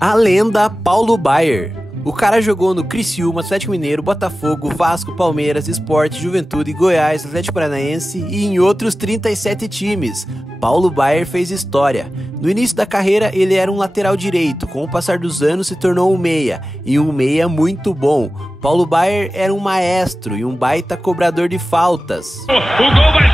A lenda Paulo Baier. O cara jogou no Criciúma, Atlético Mineiro, Botafogo, Vasco, Palmeiras, Esporte, Juventude, Goiás, Atlético Paranaense e em outros 37 times. Paulo Baier fez história. No início da carreira, ele era um lateral direito, com o passar dos anos se tornou um meia, e um meia muito bom. Paulo Baier era um maestro e um baita cobrador de faltas. O gol vai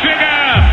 chegar!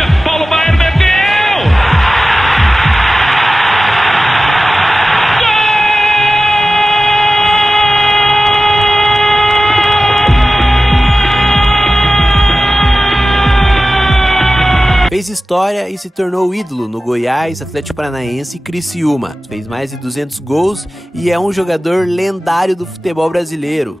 Fez história e se tornou ídolo no Goiás, Atlético Paranaense e Criciúma. Fez mais de 200 gols e é um jogador lendário do futebol brasileiro.